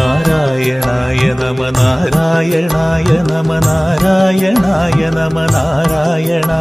நாராயணாய நம நாராயணாய நம நாராயணாய நம நாராயணா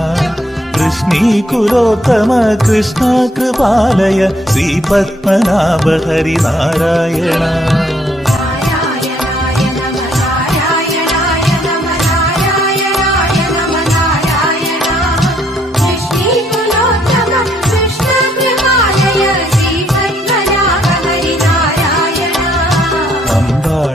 कृष्णीकुलोत्तम कृष्णा कृपालय श्रीपद्मनाभ हरिनारायण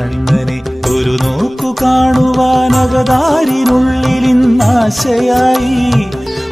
കണ്ണനെ ഒരു നോക്കു കാണുവാനകതാരിനുള്ളിലിന്നാശയായി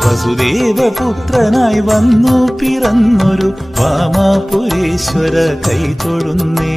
വസുദേവ പുത്രനായി വന്നു പിറന്നൊരു വാമാപുരേശ്വര കൈ തൊഴുന്നേ.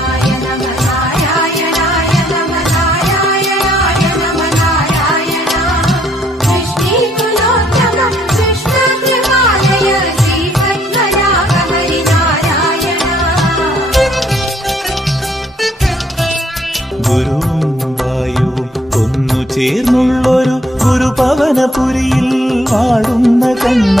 ഗുരുവും വായുവും ഒന്നു ചേർന്നുള്ളൊരു ഗുരുപവനപുരിയിൽ വാഴുന്ന കണ്ണ.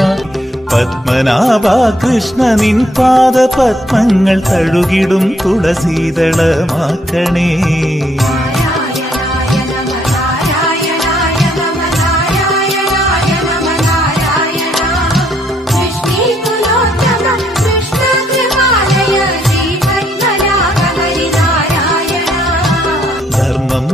പത്മനാഭ കൃഷ്ണ നിൻ പാദ പത്മങ്ങൾ തഴുകിടും തുളസീതളമാക്കണേ.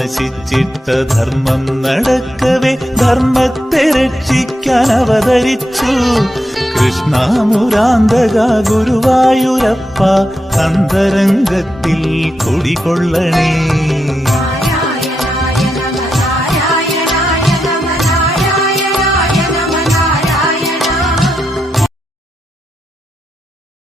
നശിച്ചിട്ട ധർമ്മം നടക്കവേ ധർമ്മത്തെ രക്ഷിക്കാൻ അവതരിച്ചു. കൃഷ്ണാമുരാന്തക ഗുരുവായൂരപ്പ അന്തരംഗത്തിൽ കുടികൊള്ളണേ.